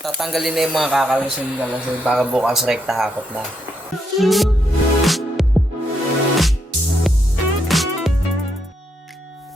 Tatanggalin na yung mga kakawisin galasin para bukas rekta hakot na.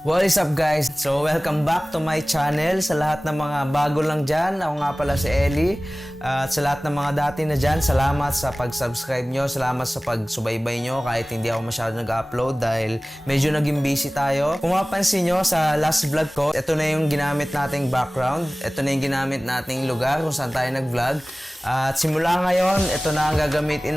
What is up guys? So welcome back to my channel. Sa lahat ng mga bago lang dyan, ako nga pala si Ellie. At sa lahat ng mga dati na dyan, salamat sa pag-subscribe nyo. Salamat sa pagsubaybay nyo kahit hindi ako masyado nag-upload dahil medyo naging busy tayo. Kung mapansin nyo sa last vlog ko, ito na yung ginamit nating background. Ito na yung ginamit nating lugar kung saan tayo nag-vlog. At simula ngayon, ito na ang gagamitin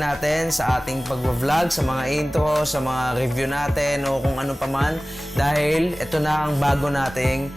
natin sa ating pag-vlog, sa mga intro, sa mga review natin o kung ano pa man. Dahil ito na ang bago nating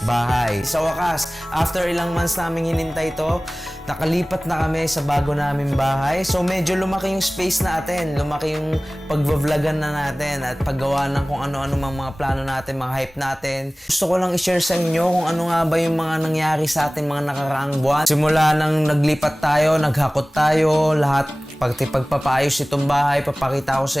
bahay. Sa wakas, after ilang months namin hinintay ito, nakalipat na kami sa bago naming bahay. So medyo lumaki yung space natin, lumaki yung pag-vlogan na natin at paggawa ng kung ano-ano mga, mga plano natin, mga hype natin. Gusto ko lang i-share sa inyo kung ano nga ba yung mga nangyari sa ating mga nakaraang buwan. Simula nang naglipat tayo, naghakot tayo, lahat pagti pagpapaayos itong bahay, papakita ko sa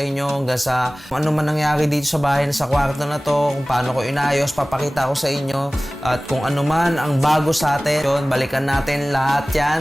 inyo hanggang sa ano man nangyari dito sa bahay na sa kwarto na to, kung paano ko inayos, papakita ko sa inyo at kung ano man ang bago sa atin, yun, balikan natin lahat yan.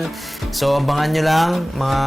So abangan nyo lang, mga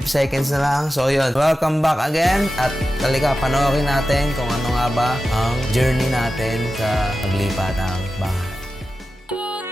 5 seconds na lang. So yun, welcome back again at talika, panoorin natin kung ano nga ba ang journey natin sa paglipat ng bahay.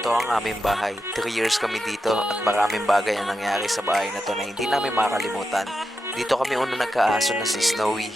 Ito ang aming bahay. 3 years kami dito at maraming bagay ang nangyari sa bahay na to na hindi namin makalimutan. Dito kami una nagkaaso na si Snowy.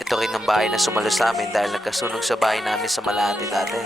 Ito rin ang bahay na sumalo sa amin dahil nagkasunog sa bahay namin sa Malate dati.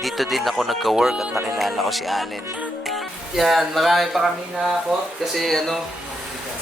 Dito din ako nagka-work at nakilala ko si Allen. Yan, marami pa kami nakakot kasi ano,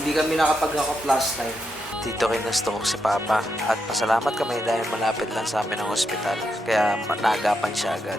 hindi kami nakapag-akot last time. Dito rin nasto ko si Papa at pasalamat kami dahil malapit lang sa amin ang ospital kaya naagapan siya agad.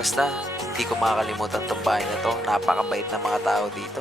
Basta, hindi ko makakalimutan tong bahay na to. Napakabait na mga tao dito.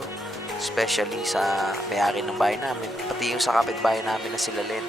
Especially sa may-ari ng bahay namin. Pati yung sa kapitbahay namin na sila Len.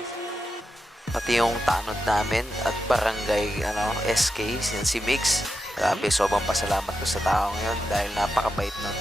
Pati yung tanod namin at barangay ano, SK, si Mix. Grabe, sobrang pasalamat ko sa tao ngayon dahil napakabait nun.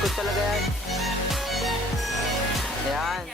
Likod talaga yan. Ayan.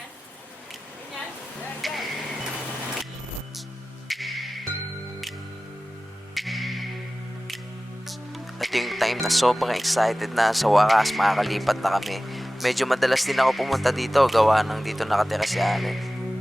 At yung time na sobrang excited na sa wakas makakalipat na kami. Medyo madalas din ako pumunta dito gawa ng dito nakatira si Allen.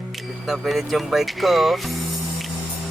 Pilit na pilit yung bike ko.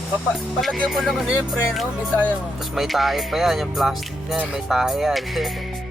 Papa, palagyan mo kasi yung preno, may sayang. Tapos may tae pa yan, yung plastic na yan, may tae yan.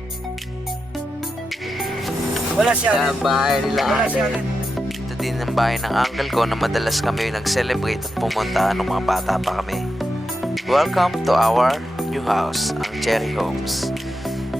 Wala siya. Yan ang bahay nila. Wala siya. Allen. Ito din ang bahay ng uncle ko na madalas kami nag-celebrate at pumunta nung mga bata pa kami. Welcome to our new house, ang Cherry Homes.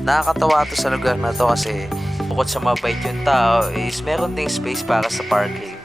Nakakatawa to sa lugar na to kasi bukod sa mabait yung tao is meron ding space para sa parking.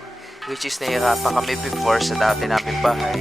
Which is nahirapan kami before sa dati naming bahay.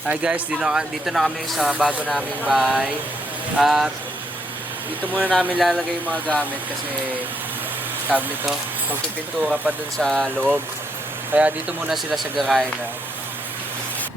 Hi guys, dito na, kami sa bago naming bahay. At dito muna namin lalagay yung mga gamit kasi scab nito. Magpipintura pa dun sa loob. Kaya dito muna sila sa garahe na.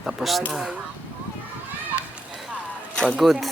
Tapos na. Pagod.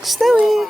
Snowy!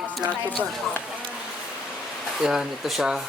Yan, ito siya.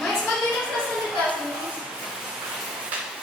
Mas malinis na salita mo.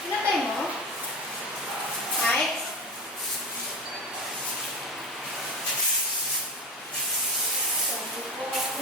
Pinatay mo? Mike? Sabi ko ako.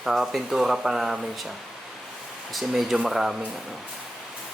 Kakapintura pa namin siya. Kasi medyo maraming ano.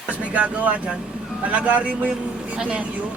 Tapos may gagawa dyan. Palagari mo yung dito yung view.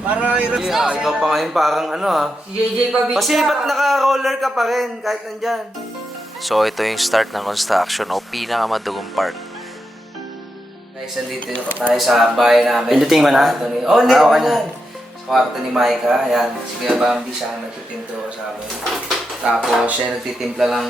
Para i-relax Yeah, ikaw pa ngayon parang ano ah. JJ Babita. Kasi ba't naka-roller ka pa rin kahit nandyan? So ito yung start ng construction o pinakamadugong part. Guys, nandito na tayo sa bahay namin. Pindutin mo na? Sa kwarto ni- Oh, hindi. Ah, okay na. Sa kwarto ni Maika. Ayan. Sige, Bambi siya nagpipintura sa amin. Tapos siya nagtitimpla lang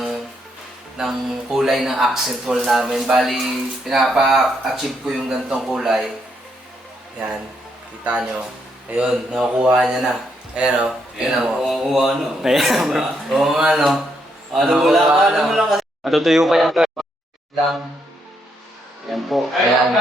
ng kulay ng accent wall namin. Bali, pinapa-achieve ko yung gantong kulay. Ayan. Kita nyo. Ayun, nakukuha niya na. Ayan o. Ayan o. ano? Oo nga no. Ano mo lang, ano mo lang kasi. Matutuyo pa yan. Lang. Yan po. Ayan.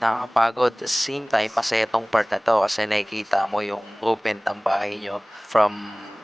Nakakapagod. Same time, masaya tong part na to kasi nakikita mo yung improvement ng bahay nyo from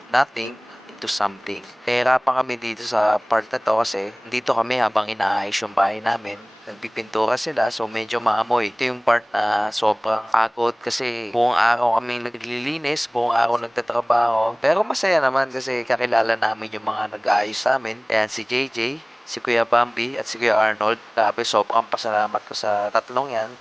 nothing into something. Nahirapan kami dito sa part na to kasi dito kami habang inaayos yung bahay namin. Nagpipintura sila so medyo maamoy. Ito yung part na sobrang pagod kasi buong araw kami naglilinis, buong araw nagtatrabaho. Pero masaya naman kasi kakilala namin yung mga nag-aayos sa amin. Ayan si JJ, si Kuya Bambi at si Kuya Arnold. Grabe, sobrang pasalamat ko sa tatlong yan.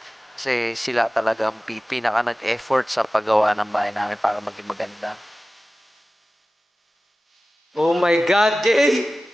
Kasi sila talagang pi- pinaka nag-effort sa paggawa ng bahay namin para maging maganda. Oh my God, Jay!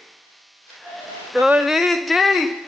Solid, Jay!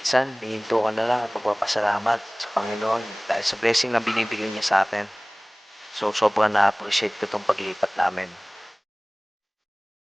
Minsan, hihinto ka na lang at magpapasalamat sa Panginoon dahil sa blessing na binibigay niya sa atin. So, sobrang na-appreciate ko itong paglipat namin.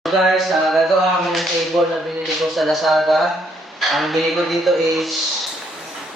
So guys, uh, gagawa kami ng table na binili ko sa Lazada. Ang bili ko dito is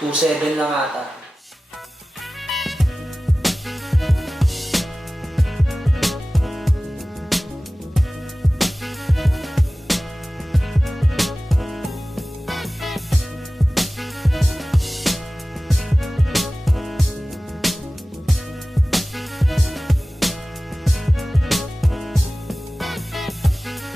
2.7 lang ata.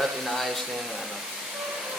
At inaayos na yung ano.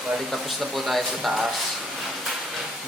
Bali tapos na po tayo sa taas.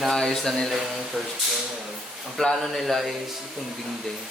Inaayos na nila yung first floor ngayon. Ang plano nila is itong dingding.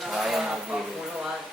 Tsaka yung gilid.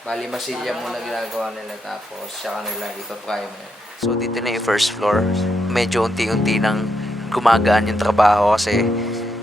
Bali masilya muna ginagawa nila tapos tsaka nila ipa-primer. So, dito na yung first floor. Medyo unti-unti nang gumagaan yung trabaho kasi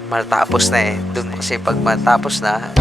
matapos na eh. Doon kasi pag matapos na,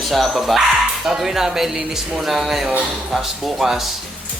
dito sa baba. Gagawin namin, linis muna ngayon. Tapos bukas,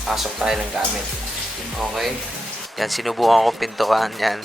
pasok tayo ng gamit. Okay? yan, sinubukan ko pinturan yan.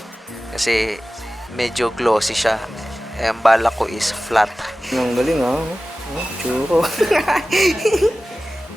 Kasi medyo glossy siya. Eh, ang balak ko is flat. Ang galing ha. Oh, churo.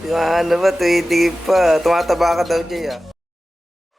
Ba, ano ba, tuwitigil pa. Tumataba ka daw, Jay ah.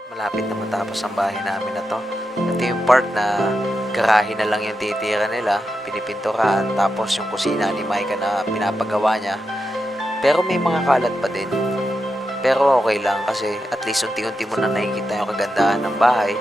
Malapit na matapos ang bahay namin na to. Ito yung part na garahe na lang yung titira nila, pinipinturahan, tapos yung kusina ni Micah na pinapagawa niya. Pero may mga kalat pa din. Pero okay lang kasi at least unti-unti mo na nakikita yung kagandahan ng bahay.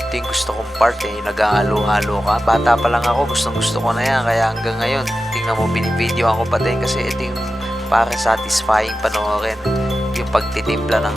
Ito yung gusto kong part eh, yung naghahalo-halo ka. Bata pa lang ako, gustong gusto ko na yan. Kaya hanggang ngayon, tingnan mo, binibideo ako pa din kasi ito yung para satisfying panoorin yung pagtitimpla ng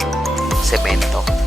semento.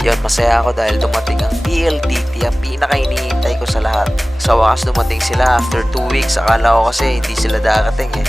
Yun, masaya ako dahil dumating ang PLDT, ang pinaka-iniintay ko sa lahat. Sa wakas dumating sila after 2 weeks, akala ko kasi hindi sila darating eh.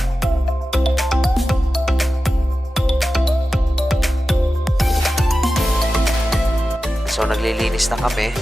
So naglilinis na kami.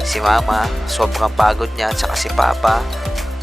Si mama, sobrang pagod niya at saka si papa.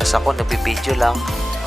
Tapos ako nabibideo lang.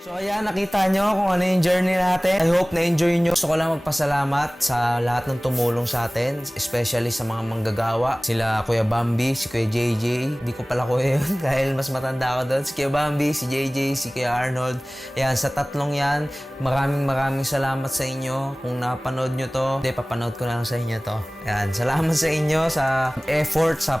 nakita nyo kung ano yung journey natin. I hope na-enjoy nyo. Gusto ko lang magpasalamat sa lahat ng tumulong sa atin, especially sa mga manggagawa. Sila Kuya Bambi, si Kuya JJ. Hindi ko pala kuya yun dahil mas matanda ako doon. Si Kuya Bambi, si JJ, si Kuya Arnold. Ayan, sa tatlong yan, maraming maraming salamat sa inyo. Kung napanood nyo to, hindi, papanood ko na lang sa inyo to. Ayan, salamat sa inyo sa effort sa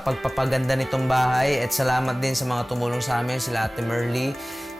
pagpapaganda nitong bahay at salamat din sa mga tumulong sa amin, sila Ate Merly.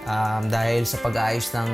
Um, dahil sa pag-aayos ng,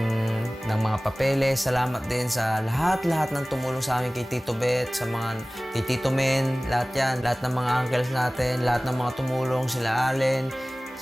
ng mga papeles, salamat din sa lahat-lahat ng tumulong sa amin kay Tito Bet, sa mga kay Tito Men, lahat yan, lahat ng mga uncles natin, lahat ng mga tumulong, sila Allen,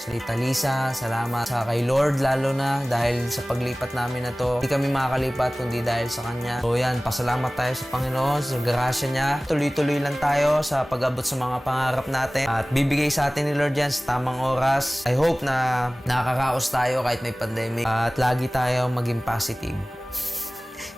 sila Tita Lisa, salamat sa kay Lord lalo na dahil sa paglipat namin na to. Hindi kami makakalipat kundi dahil sa Kanya. So yan, pasalamat tayo sa Panginoon, sa grasya niya. Tuloy-tuloy lang tayo sa pag-abot sa mga pangarap natin at bibigay sa atin ni Lord yan sa tamang oras. I hope na nakakaraos tayo kahit may pandemic at lagi tayo maging positive.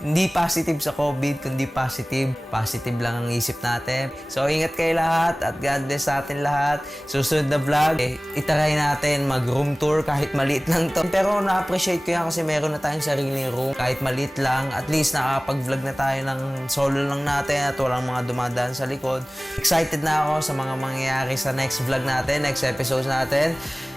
Hindi positive sa COVID, kundi positive. Positive lang ang isip natin. So, ingat kayo lahat at God bless sa atin lahat. Susunod na vlog, eh, itaray natin mag-room tour kahit maliit lang to. Pero na-appreciate ko yan kasi meron na tayong sariling room. Kahit maliit lang, at least nakakapag-vlog na tayo ng solo lang natin at walang mga dumadaan sa likod. Excited na ako sa mga mangyayari sa next vlog natin, next episode natin.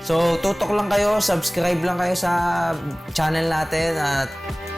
So, tutok lang kayo, subscribe lang kayo sa channel natin at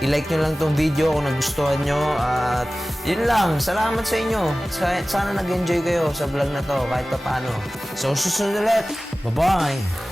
i-like nyo lang tong video kung nagustuhan nyo at yun lang, salamat sa inyo. Sa- Sana nag-enjoy kayo sa vlog na to kahit pa paano. So, susunod ulit. Bye-bye!